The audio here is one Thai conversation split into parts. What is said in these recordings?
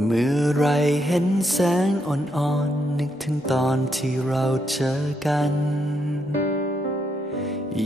เมื่อไรเห็นแสงอ่อนๆ นึกถึงตอนที่เราเจอกัน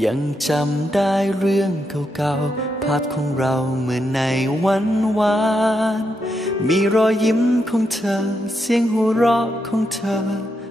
ยังจำได้เรื่องเก่าๆ ภาพของเราเมื่อในวันวาน มีรอยยิ้มของเธอ เสียงหัวเราะของเธอ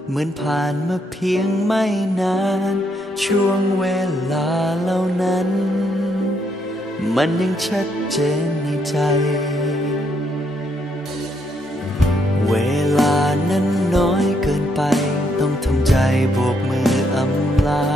เหมือนผ่านมาเพียงไม่นาน ช่วงเวลาเหล่านั้น มันยังชัดเจนในใจ เวลานั้นน้อยเกินไป ต้องทำใจโบกมืออำลา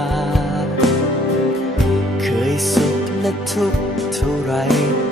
เคยสุขและทุกข์เท่าไร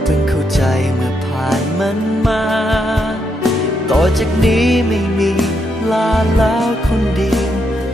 เพิ่งเข้าใจเมื่อผ่านมันมา ต่อจากนี้ไม่มีลาแล้วคนดี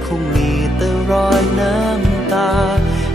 คงมีแต่รอยน้ำตา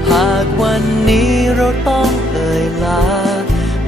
หากวันนี้เราต้องเอ่ยลา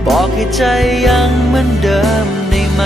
บอกให้ใจยังเหมือนเดิมได้ไหม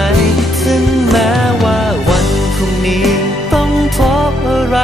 ซึ่ง แม้ว่าวันพรุ่งนี้ต้องพบอะไร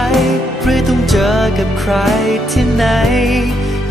หรือต้องเจอกับใครที่ไหน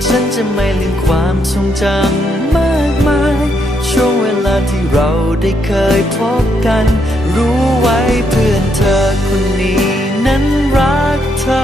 ฉันจะไม่ลืมความทรงจำมากมาย ช่วงเวลาที่เราได้เคยพบกัน รู้ไว้เพื่อนเธอคนนี้นั้นรักเธอ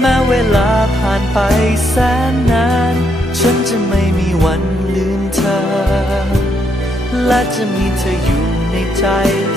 แม้เวลาผ่านไปแสนนาน ฉันจะไม่มีวันลืมเธอ และจะมีเธออยู่ ในใจ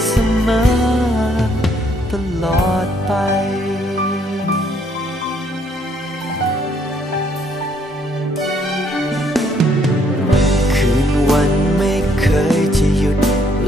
เสมอตลอดไปคืนวันไม่เคยจะหยุด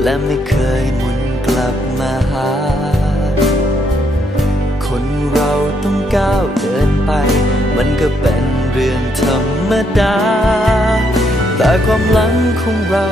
และไม่เคยหมุนกลับมาหา คนเราต้องก้าวเดินไป มันก็เป็นเรื่องธรรมดา แต่ความหลังของเรา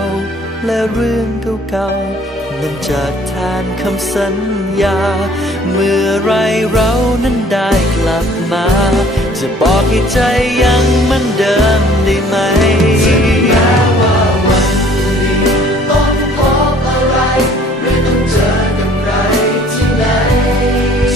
และเรื่องเก่าๆนั้นจะแทนคำสัญญา เมื่อไรเรานั้นได้กลับมา จะบอกให้ใจยังเหมือนเดิมได้ไหม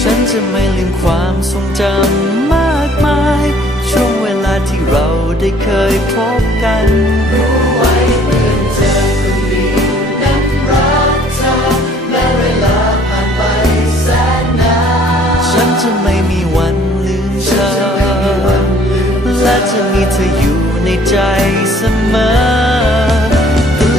ฉันจะไม่ลืมความทรงจำมากมาย ช่วงเวลาที่เราได้เคยพบกันรู้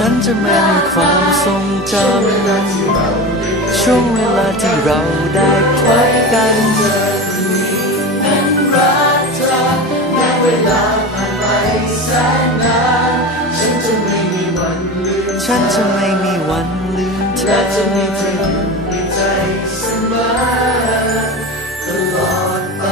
ฉันจะไม่ลืมความทรงจำช่วงเวลาที่เราได้พบกันนั้นรักเธอแม้เวลาผ่านไปแสนนานฉันจะไม่มีวันลืมฉันจะไม่มีวันลืมเธอและจะมีเธออยู่ในใจเสมอตลอดไป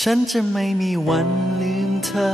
ฉันจะไม่มีวัน อ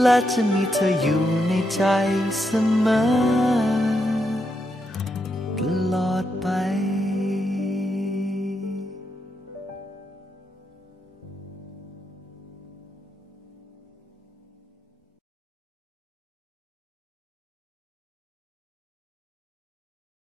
และจะมีเธออยู่ในใจเสมอ